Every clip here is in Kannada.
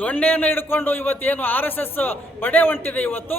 ದೊಣ್ಣೆಯನ್ನು ಹಿಡ್ಕೊಂಡು ಇವತ್ತೇನು ಆರ್ ಎಸ್ ಎಸ್ ಪಡೆ ಹೊಂಟಿದೆ ಇವತ್ತು,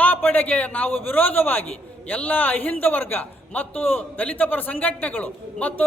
ಆ ಪಡೆಗೆ ನಾವು ವಿರೋಧವಾಗಿ ಎಲ್ಲ ಅಹಿಂದ ವರ್ಗ ಮತ್ತು ದಲಿತ ಪರ ಸಂಘಟನೆಗಳು ಮತ್ತು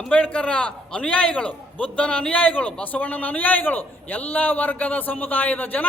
ಅಂಬೇಡ್ಕರ್ ಅನುಯಾಯಿಗಳು, ಬುದ್ಧನ ಅನುಯಾಯಿಗಳು, ಬಸವಣ್ಣನ ಅನುಯಾಯಿಗಳು, ಎಲ್ಲ ವರ್ಗದ ಸಮುದಾಯದ ಜನ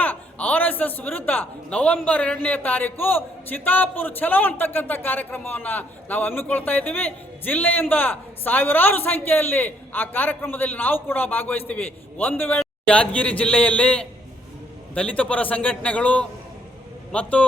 ಆರ್ ಎಸ್ ಎಸ್ ವಿರುದ್ಧ ನವೆಂಬರ್ ಎರಡನೇ ತಾರೀಕು ಚಿತಾಪುರ್ ಛಲೋ ಅಂತಕ್ಕಂಥ ಕಾರ್ಯಕ್ರಮವನ್ನು ನಾವು ಹಮ್ಮಿಕೊಳ್ತಾ ಇದ್ದೀವಿ. ಜಿಲ್ಲೆಯಿಂದ ಸಾವಿರಾರು ಸಂಖ್ಯೆಯಲ್ಲಿ ಆ ಕಾರ್ಯಕ್ರಮದಲ್ಲಿ ನಾವು ಕೂಡ ಭಾಗವಹಿಸ್ತೀವಿ. ಒಂದು ವೇಳೆ ಯಾದಗಿರಿ ಜಿಲ್ಲೆಯಲ್ಲಿ ದಲಿತ ಪರ ಸಂಘಟನೆಗಳು ಮತ್ತು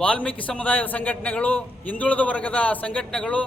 ವಾಲ್ಮೀಕಿ ಸಮುದಾಯದ ಸಂಘಟನೆಗಳು, ಹಿಂದುಳಿದ ವರ್ಗದ ಸಂಘಟನೆಗಳು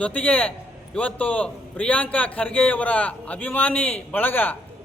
ಜೊತೆಗೆ ಇವತ್ತು ಪ್ರಿಯಾಂಕಾ ಖರ್ಗೆಯವರ ಅಭಿಮಾನಿ ಬಳಗ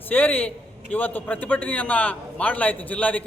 ಸೇರಿ ಇವತ್ತು ಪ್ರತಿಭಟನೆಯನ್ನು ಮಾಡಲಾಯಿತು ಜಿಲ್ಲಾಧಿಕಾರಿ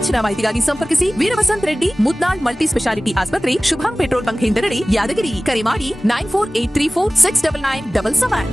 ಹೆಚ್ಚಿನ ಮಾಹಿತಿಗಾಗಿ ಸಂಪರ್ಕಿಸಿ ವೀರವಸಂತ್ ರೆಡ್ಡಿ ಮುದ್ನಾಳ್ ಮಲ್ಟಿ ಸ್ಪೆಷಾಲಿಟಿ ಆಸ್ಪತ್ರೆ, ಶುಭಂ ಪೆಟ್ರೋಲ್ ಬಂಕ್ ಹಿಂದೆರಡಿ ಯಾದಗಿರಿ. ಕರೆ ಮಾಡಿ nine four eight three four six double nine double seven.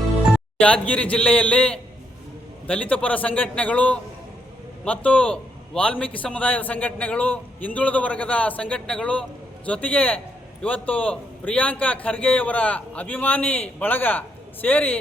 Yadgiri ಜಿಲ್ಲೆಯಲ್ಲಿ ದಲಿತ ಪರ ಸಂಘಟನೆಗಳು ಮತ್ತು ವಾಲ್ಮೀಕಿ ಸಮುದಾಯದ ಸಂಘಟನೆಗಳು, ಹಿಂದುಳಿದ ವರ್ಗದ ಸಂಘಟನೆಗಳು ಜೊತೆಗೆ ಇವತ್ತು ಪ್ರಿಯಾಂಕಾ ಖರ್ಗೆಯವರ ಅಭಿಮಾನಿ ಬಳಗ ಸೇರಿ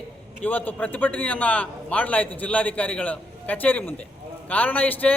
ಇವತ್ತು ಪ್ರತಿಭಟನೆಯನ್ನು ಮಾಡಲಾಯಿತು ಜಿಲ್ಲಾಧಿಕಾರಿಗಳ ಕಚೇರಿ ಮುಂದೆ. ಕಾರಣ ಇಷ್ಟೇ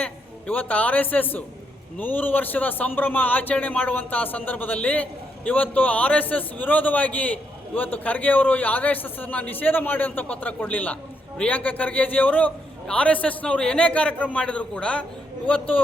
ಇವತ್ತು ಆರ್ ಎಸ್ ಎಸ್ ನೂರು ವರ್ಷದ ಸಂಭ್ರಮ ಆಚರಣೆ ಮಾಡುವಂತಹ ಸಂದರ್ಭದಲ್ಲಿ ಇವತ್ತು ಆರ್ ಎಸ್ ಎಸ್ ವಿರೋಧವಾಗಿ ಇವತ್ತು ಖರ್ಗೆ ಅವರು ಆರ್ ಎಸ್ ಎಸ್ ನಿಷೇಧ ಮಾಡುವಂಥ ಪತ್ರ ಕೊಡಲಿಲ್ಲ. ಪ್ರಿಯಾಂಕಾ ಖರ್ಗೆಜಿ ಅವರು ಆರ್ ಎಸ್ ಎಸ್ನವರು ಏನೇ ಕಾರ್ಯಕ್ರಮ ಮಾಡಿದರೂ ಕೂಡ ಇವತ್ತು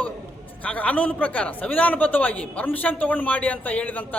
ಕಾನೂನು ಪ್ರಕಾರ ಸಂವಿಧಾನಬದ್ಧವಾಗಿ ಪರ್ಮಿಷನ್ ತಗೊಂಡು ಮಾಡಿ ಅಂತ ಹೇಳಿದಂಥ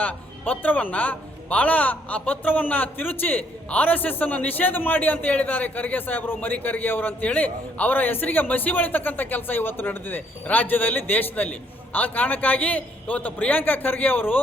ಪತ್ರವನ್ನು ಭಾಳ ಆ ಪತ್ರವನ್ನು ತಿರುಚಿ ಆರ್ ಎಸ್ ಎಸ್ ಅನ್ನು ನಿಷೇಧ ಮಾಡಿ ಅಂತ ಹೇಳಿದ್ದಾರೆ ಖರ್ಗೆ ಸಾಹೇಬರು, ಮರಿ ಖರ್ಗೆ ಅವರು ಅಂತೇಳಿ ಅವರ ಹೆಸರಿಗೆ ಮಸಿ ಬಳಿತಕ್ಕಂಥ ಕೆಲಸ ಇವತ್ತು ನಡೆದಿದೆ ರಾಜ್ಯದಲ್ಲಿ, ದೇಶದಲ್ಲಿ. ಆ ಕಾರಣಕ್ಕಾಗಿ ಇವತ್ತು ಪ್ರಿಯಾಂಕಾ ಖರ್ಗೆ ಅವರು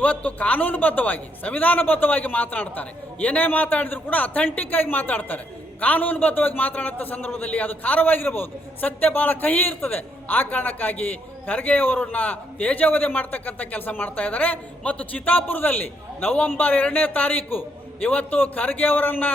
ಇವತ್ತು ಕಾನೂನುಬದ್ಧವಾಗಿ, ಸಂವಿಧಾನಬದ್ಧವಾಗಿ ಮಾತನಾಡ್ತಾರೆ. ಏನೇ ಮಾತಾಡಿದ್ರು ಕೂಡ ಅಥೆಂಟಿಕ್ ಆಗಿ ಮಾತಾಡ್ತಾರೆ. ಕಾನೂನುಬದ್ಧವಾಗಿ ಮಾತನಾಡುತ್ತ ಸಂದರ್ಭದಲ್ಲಿ ಅದು ಖಾರವಾಗಿರಬಹುದು. ಸತ್ಯ ಬಹಳ ಕಹಿ ಇರ್ತದೆ. ಆ ಕಾರಣಕ್ಕಾಗಿ ಖರ್ಗೆ ಅವರನ್ನ ತೇಜಾವಧಿ ಮಾಡ್ತಕ್ಕಂಥ ಕೆಲಸ ಮಾಡ್ತಾ ಇದ್ದಾರೆ. ಮತ್ತು ಚಿತ್ತಾಪುರದಲ್ಲಿ ನವೆಂಬರ್ ಎರಡನೇ ತಾರೀಕು ಇವತ್ತು ಖರ್ಗೆ ಅವರನ್ನ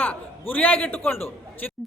ಗುರಿಯಾಗಿಟ್ಟುಕೊಂಡು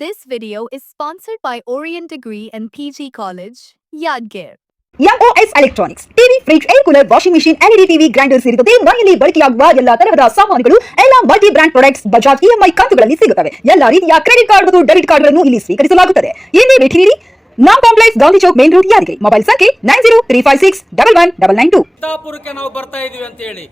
this video is sponsored by by degree Degree and PG College, Yadgir. MOS electronics TV fridge air cooler washing machine LED TV grinder ಸೇರಿದಂತೆ ಮನೆಯಲ್ಲಿ ಬಳಕೆಯಾಗುವ ಎಲ್ಲಾ ತರಹದ ಸಾಮಾನುಗಳು ಎಲ್ಲ multi brand products Bajaj EMI ಕಂತುಗಳಲ್ಲಿ ಸಿಗುತ್ತವೆ. ಎಲ್ಲ ರೀತಿಯ ಕ್ರೆಡಿಟ್ ಕಾರ್ಡ್ ಮತ್ತು ಡೆಬಿಟ್ ಕಾರ್ಡ್ಗಳನ್ನು ಇಲ್ಲಿ ಸ್ವೀಕರಿಸಲಾಗುತ್ತದೆ. ಇಂದೇ ಭೇಟಿ ನೀಡಿ Naam complex Gandhi Chowk main road Yadgiri mobile ಸಂಖ್ಯೆ nine zero three five six double one double nine two ಚಿತ್ತಾಪುರಕ್ಕೆ ನಾವು ಬರ್ತಾ ಇದೀವಿ ಅಂತ ಹೇಳಿ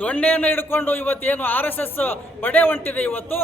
ದೊಣ್ಣೆಯನ್ನು ಹಿಡ್ಕೊಂಡು ಇವತ್ತೇನು ಆರ್ ಎಸ್ ಎಸ್ ಪಡೆ ಹೊಂಟಿದೆ ಇವತ್ತು,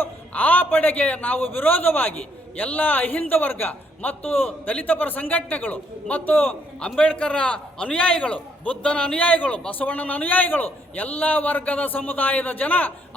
ಆ ಪಡೆಗೆ ನಾವು ವಿರೋಧವಾಗಿ ಎಲ್ಲ ಅಹಿಂದ ವರ್ಗ ಮತ್ತು ದಲಿತ ಪರ ಸಂಘಟನೆಗಳು ಮತ್ತು ಅಂಬೇಡ್ಕರ ಅನುಯಾಯಿಗಳು, ಬುದ್ಧನ ಅನುಯಾಯಿಗಳು, ಬಸವಣ್ಣನ ಅನುಯಾಯಿಗಳು, ಎಲ್ಲ ವರ್ಗದ ಸಮುದಾಯದ ಜನ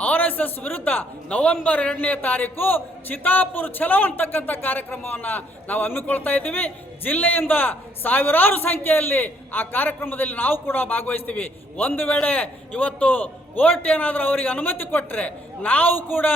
ಆರ್ ಎಸ್ ಎಸ್ ವಿರುದ್ಧ ನವೆಂಬರ್ ಎರಡನೇ ತಾರೀಕು ಚಿತಾಪುರ್ ಚಲೋ ಅಂತಕ್ಕಂಥ ಕಾರ್ಯಕ್ರಮವನ್ನು ನಾವು ಹಮ್ಮಿಕೊಳ್ತಾ ಇದ್ದೀವಿ. ಜಿಲ್ಲೆಯಿಂದ ಸಾವಿರಾರು ಸಂಖ್ಯೆಯಲ್ಲಿ ಆ ಕಾರ್ಯಕ್ರಮದಲ್ಲಿ ನಾವು ಕೂಡ ಭಾಗವಹಿಸ್ತೀವಿ. ಒಂದು ವೇಳೆ ಇವತ್ತು ಕೋರ್ಟ್ ಏನಾದರೂ ಅವರಿಗೆ ಅನುಮತಿ ಕೊಟ್ಟರೆ ನಾವು ಕೂಡ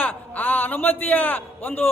ಆ ಅನುಮತಿಯ ಒಂದು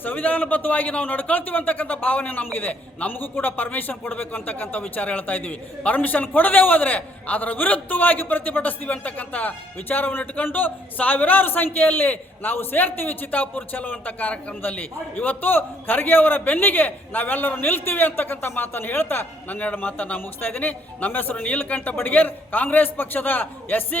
ಸಂವಿಧಾನಬದ್ಧವಾಗಿ ನಾವು ನಡ್ಕೊಳ್ತೀವಿ ಅಂತಕ್ಕಂಥ ಭಾವನೆ ನಮಗಿದೆ. ನಮಗೂ ಕೂಡ ಪರ್ಮಿಷನ್ ಕೊಡಬೇಕು ಅಂತಕ್ಕಂಥ ವಿಚಾರ ಹೇಳ್ತಾ ಇದ್ದೀವಿ. ಪರ್ಮಿಷನ್ ಕೊಡದೆ ಹೋದರೆ ಅದರ ವಿರುದ್ಧವಾಗಿ ಪ್ರತಿಭಟಿಸ್ತೀವಿ ಅಂತಕ್ಕಂಥ ವಿಚಾರವನ್ನು ಇಟ್ಕೊಂಡು ಸಾವಿರಾರು ಸಂಖ್ಯೆಯಲ್ಲಿ ನಾವು ಸೇರ್ತೀವಿ ಚಿತ್ತಾಪುರ ಚಲೋ ಅಂತ ಕಾರ್ಯಕ್ರಮದಲ್ಲಿ. ಇವತ್ತು ಖರ್ಗೆ ಅವರ ಬೆನ್ನಿಗೆ ನಾವೆಲ್ಲರೂ ನಿಲ್ತೀವಿ ಅಂತಕ್ಕಂಥ ಮಾತನ್ನು ಹೇಳ್ತಾ ನನ್ನ ಎರಡು ಮಾತನ್ನು ಮುಗಿಸ್ತಾ ಇದ್ದೀನಿ. ನಮ್ಮ ಹೆಸರು ನೀಲಕಂಠ ಬಡಿಗೇರ್. ಕಾಂಗ್ರೆಸ್ ಪಕ್ಷದ ಎಸ್ ಸಿ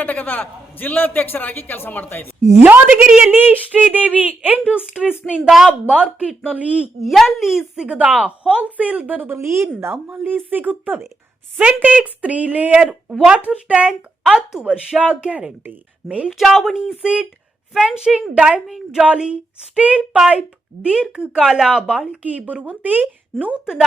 ಘಟಕದ ಜಿಲ್ಲಾಧ್ಯಕ್ಷರಾಗಿ ಕೆಲಸ ಮಾಡ್ತಾ ಇದ್ದೀನಿ. ಯಾದಗಿರಿಯಲ್ಲಿ ಶ್ರೀದೇವಿ ಇಂಡಸ್ಟ್ರೀಸ್ನಿಂದ ಮಾರ್ಕೆಟ್ನಲ್ಲಿ ಎಲ್ಲಿ ಸಿಗದ ಹೋಲ್ಸೇಲ್ ದರದಲ್ಲಿ ನಮ್ಮಲ್ಲಿ ಸಿಗುತ್ತವೆ. Sintex three layer water tank ಹತ್ತು ವರ್ಷ ಗ್ಯಾರಂಟಿ ಮೇಲ್ಚಾವಣಿ ಸೀಟ್ ಫೆನ್ಸಿಂಗ್ ಡೈಮಂಡ್ ಜಾಲಿ ಸ್ಟೀಲ್ ಪೈಪ್ ದೀರ್ಘಕಾಲ ಬಾಳಿಕೆ ಬರುವಂತೆ ನೂತನ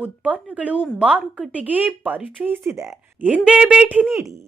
ಉತ್ಪನ್ನಗಳು ಮಾರುಕಟ್ಟೆಗೆ ಪರಿಚಯಿಸಿದೆ. ಎಂದೇ ಭೇಟಿ ನೀಡಿ.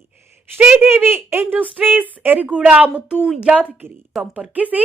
ಶ್ರೀದೇವಿ ಇಂಡಸ್ಟ್ರೀಸ್ ಎರಿಗೂಡ ಮತ್ತು ಯಾದಗಿರಿ. ಸಂಪರ್ಕಿಸಿ